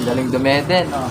Ang Galing dumede, no?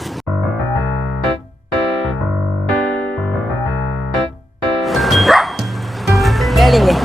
Galing eh.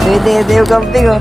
Dede-dede yung camping oh.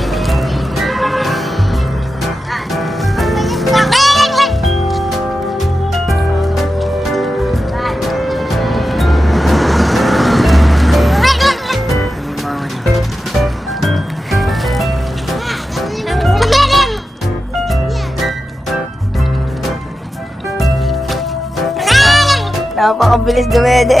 Napakabilis dumede.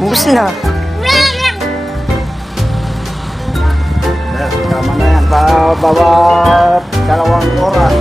Bus na. Tama na yan. Pa, bawat dalawang oras.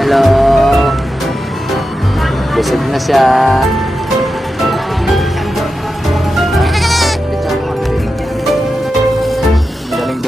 Hello. Busog na siya.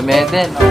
Ang Galing dumede, no?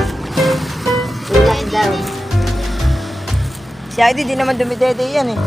Si Heidi di naman dumidede yan eh.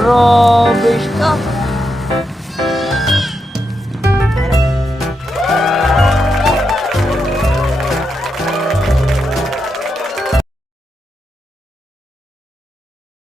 Rubbish ka.